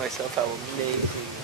Marcelo falou, meio.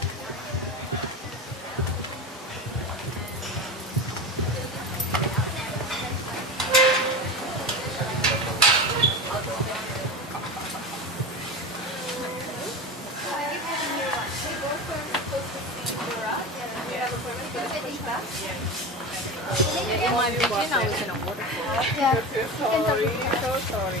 Was in a waterfall. Yeah. Sorry, so sorry.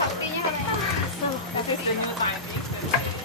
Kan This is the new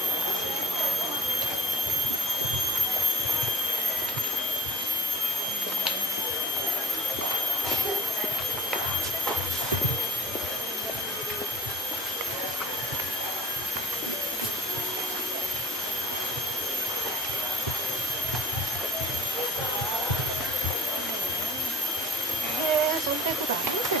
たいことありますよ。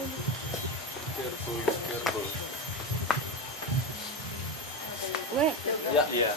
Careful, careful. Where? Ya, iya.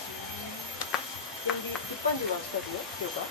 Yang di depan juga Ustaz ya, yoga.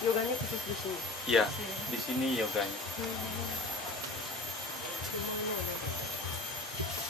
Yoganya khusus di sini. Iya, di sini yoganya.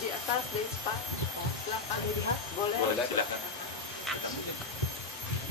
Di atas, di spa. Silahkan dilihat, boleh. Boleh, silakan.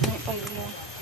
Naik panggilan.